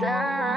Yeah.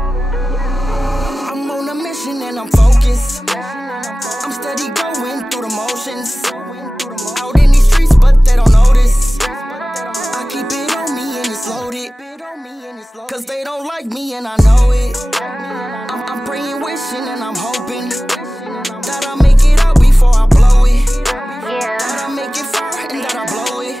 Wishing, and I'm hoping that I make it out before I blow it. Yeah. That I make it far and that I blow it.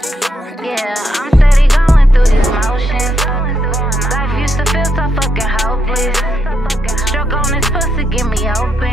Yeah, I'm steady going through these motions. Life used to feel so fucking hopeless. Stroke on this pussy, get me open.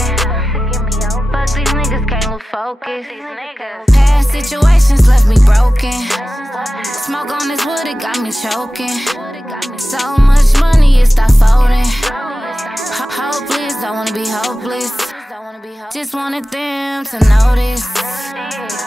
Fuck these niggas can't lose focus. Past situations left me broken. Smoke on this wood, it got me choking. So much money, it start folding. Ho- Hopeless, don't wanna be hopeless. Just wanted them to notice.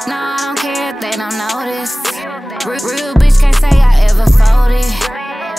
No, I don't care if they don't notice. Real, real bitch can't say I ever folded.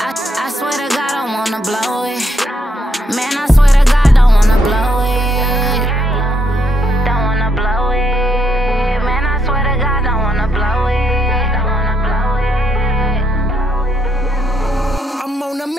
I, I swear to God, I wanna blow it.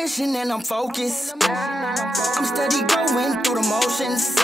Mission and I'm focused. I'm steady going through the motions.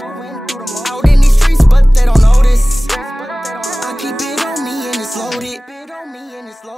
Out in these streets, but they don't notice. I keep it on me and it's loaded.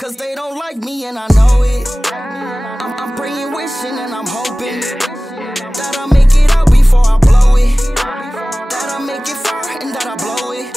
Cause they don't like me and I know it. I'm, I'm praying, wishing, and I'm hoping that I make it out before I blow it. That I make it far. And that I blow it.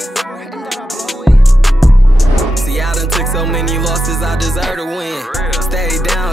See, I done took so many losses, I deserve to win.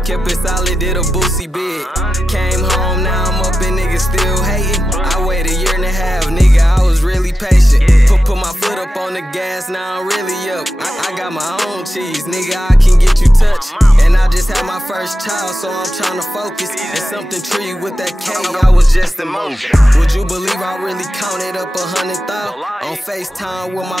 Kept it solid, did a boosie bid. Came home, now I'm up and niggas still hating. I waited and a half, nigga, I was really patient. Put, put my foot up on the gas, now I'm really up. I, I got my own cheese, nigga, I can get you touched. And I just had my first child, so I'm trying to focus. And something tree with that K, I was just in motion. Would you believe I really counted up a hundred thou? On FaceTime with my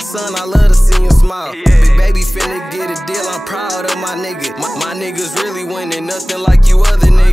son, I love to see him smile. Big baby finna get a deal, I'm proud of my nigga. My, my niggas really winning, nothing like you other niggas.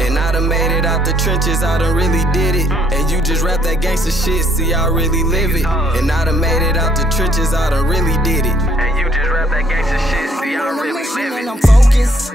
And I done made it out the trenches, I done really did it. And you just rap that gangster shit, see, I really live it. And I done made it out the trenches, I done really did it. And you just rap that gangster shit, see, I really live it. I'm focused.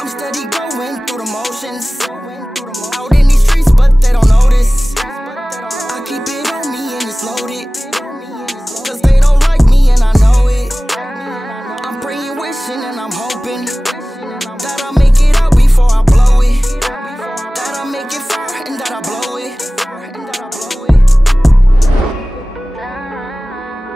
I'm steady going through the motions.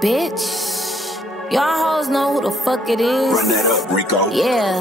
Bitch, y'all hoes know who the fuck it is. Run that up, Rico. Yeah.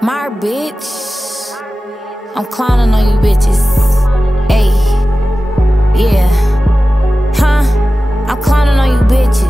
My bitch. I'm clowning on you bitches. Hey. Yeah. Huh? I'm clowning on you bitches.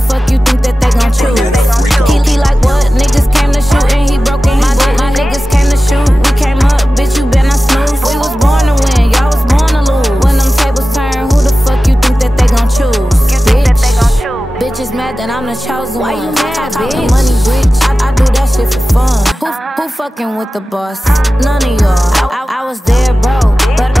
Bitches mad that I'm the chosen Why one. you mad, bitch? Money, bitch. I, I do that shit for fun. Who, who fucking with the boss? None of y'all. I, I, I was there, bro, but,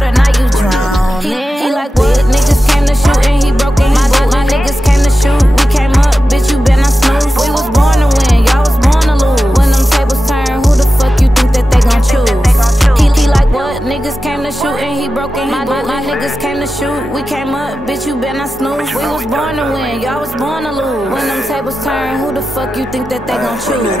came up, bitch, you been a snooze. We was born to win, y'all was born to lose. When them tables turn, who the fuck you think that they gon' choose?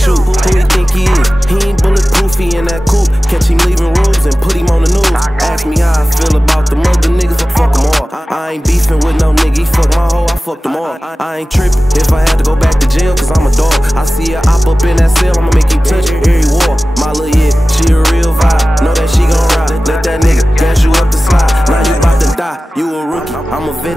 Shoot, who you think he is? He ain't bulletproof, he in that coupe. Catch him leaving rules and put him on the news. Ask me how I feel about the mother niggas, I fuck them all. I ain't beefing with no nigga, he fuck my hoe, I fuck them all. I ain't tripping if I had to go back to jail, cause I'm a dog. I see a op up in that cell, I'ma make you touch every wall. My little yeah, she a real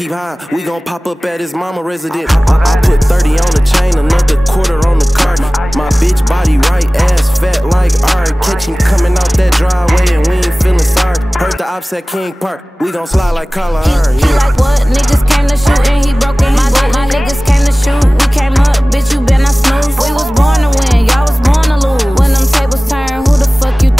keep high. We gon' pop up at his mama resident. I, I put 30 on the chain, another quarter on the card. My bitch body right, ass fat like art. Catch him coming out that driveway and we ain't feeling sorry. Heard the ops at King Park. We gon' slide like collar. Yeah. He, he like what? Niggas came to shoot and he broke and he my, broke. My niggas came to shoot. We came up, bitch, you been I snooze. We was born to win, y'all was born to lose. When them tables turn, who the fuck you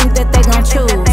think that they gon' choose?